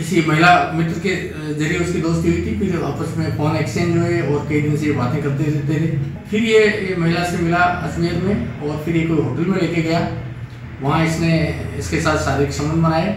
किसी महिला मित्र के ज़रिए उसकी दोस्ती हुई थी फिर आपस में फ़ोन एक्सचेंज हुए और कई दिन से बातें करते रहते थे। फिर ये, ये महिला से मिला अजमेर में और फिर ये कोई होटल में लेके गया। वहाँ इसने इसके साथ शारीरिक संबंध बनाए।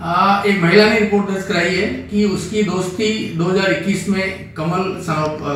एक महिला ने रिपोर्ट दर्ज कराई है कि उसकी दोस्ती 2021 में कमल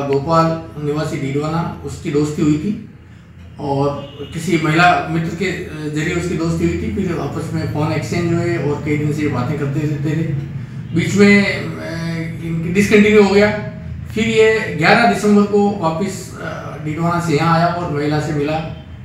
गोपाल निवासी डीडवाना, उसकी दोस्ती हुई थी। और किसी महिला मित्र के ज़रिए उसकी दोस्ती हुई थी। फिर आपस में फ़ोन एक्सचेंज हुए और कई दिन से बातें करते रहते थे। बीच में डिसकंटिन्यू हो गया। फिर ये 11 दिसंबर को वापस डीडवाना से यहाँ आया और महिला से मिला।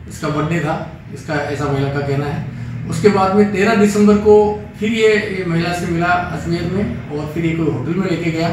इसका बर्थडे था। इसका, ऐसा महिला का कहना है। उसके बाद में तेरह दिसंबर को फिर ये, ये महिला से मिला अजमेर में और फिर ये कोई होटल में लेके गया।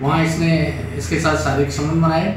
वहाँ इसने इसके साथ शारीरिक संबंध बनाए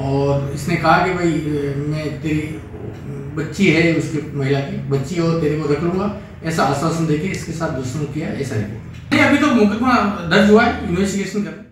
और इसने कहा कि भाई मैं तेरी बच्ची है उसकी महिला की बच्ची और तेरे को रख लूँगा। ऐसा आश्वासन देके इसके साथ दुश्मन किया ऐसा रिपोर्ट अभी तो मुकदमा दर्ज हुआ है इन्वेस्टिगेशन कर